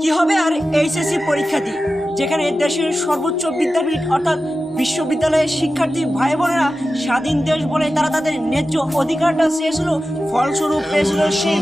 কি হবে আর এইচএসসি পরীক্ষা দিয়ে যেখানে দেশের সর্বোচ্চ বিদ্যাপীঠ অর্থাৎ বিশ্ববিদ্যালয়ের শিক্ষার্থী ভাই বোনেরা স্বাধীন দেশ বলে তারা তাদের ন্যায্য অধিকারটা চেয়েছিল, ফলস্বরূপ পেয়েছিল সেই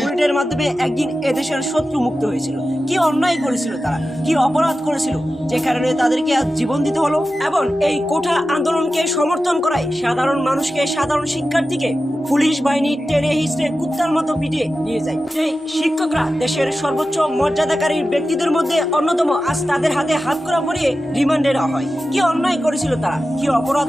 বুলেটের মাধ্যমে একদিন এদেশের শত্রু মুক্ত হয়েছিল। কি অন্যায় করেছিল তারা? কি অপরাধ করেছিল? যে কারণে তাদেরকে আজ জীবন দিতে হলো। এবং এই কোঠা আন্দোলনকে সমর্থন করায় সাধারণ মানুষকে সাধারণ শিক্ষার্থীকে পুলিশ বাহিনী টেনে হিসড়ে কুত্তার মতো পিটিয়ে নিয়ে যায়। সেই শিক্ষকরা দেশের সর্বোচ্চ মর্যাদাকারী ব্যক্তিদের মধ্যে অন্যতম। আজ তাদের হাতে হাত করা পরিয়ে রিমান্ডে নেওয়া হয়। কি অন্যায় করেছিল তারা? কি অপরাধ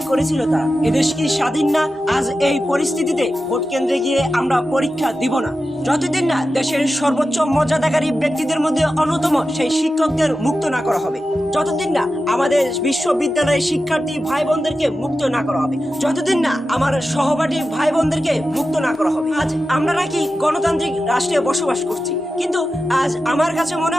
করেছিল তারা? এদেশ কি স্বাধীন না? আজ এই পরিস্থিতিতে ভোট কেন্দ্রে গিয়ে আমরা পরীক্ষা দিব না। যতদিন না দেশের সর্বোচ্চ মর্যাদাকারী ব্যক্তিদের মধ্যে অন্যতম সেই শিক্ষকদের মুক্ত না করা হবে, যতদিন না আমাদের বিশ্ববিদ্যালয়ের শিক্ষার্থী ভাই বোনদেরকে মুক্ত না করা হবে, যতদিন না আমার সহপাঠী ভাই বোনদেরকে মুক্ত না করা হবে। আজ আমরা নাকি গণতান্ত্রিক রাষ্ট্রে বসবাস করছি, কিন্তু আজ আমার কাছে মনে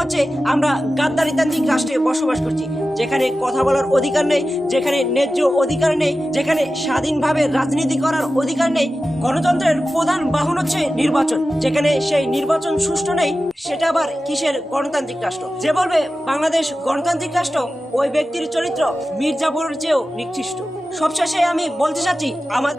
হচ্ছে আমরা গাদ্দারিতান্ত্রিক রাষ্ট্রে বসবাস করছি। যেখানে কথা বলার অধিকার নেই, যেখানে ন্যায্য অধিকার নেই, যেখানে স্বাধীনভাবে রাজনীতি করার অধিকার নেই, গণতন্ত্রের প্রধান বাহন হচ্ছে নির্বাচন। যেখানে সেই নির্বাচন সুষ্ঠু নেই, সেটা আবার কিসের গণতান্ত্রিক রাষ্ট্র? যে বলবে বাংলাদেশ গণতান্ত্রিক রাষ্ট্র, ওই ব্যক্তির চরিত্র মির্জাপুরের চেয়েও নিকৃষ্ট। সবশেষে আমি বলতে চাচ্ছি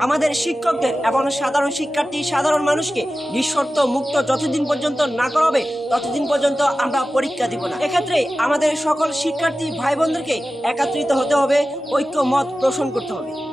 আমাদের শিক্ষকদের এবং সাধারণ শিক্ষার্থী, সাধারণ মানুষকে নিঃশর্ত মুক্ত যতদিন পর্যন্ত না করা হবে, ততদিন পর্যন্ত আমরা পরীক্ষা দিব না। এক্ষেত্রে আমাদের সকল শিক্ষার্থী ভাই বোনদেরকে একাত্রিত হতে হবে ঐক্য মত পোষণ করতে হবে।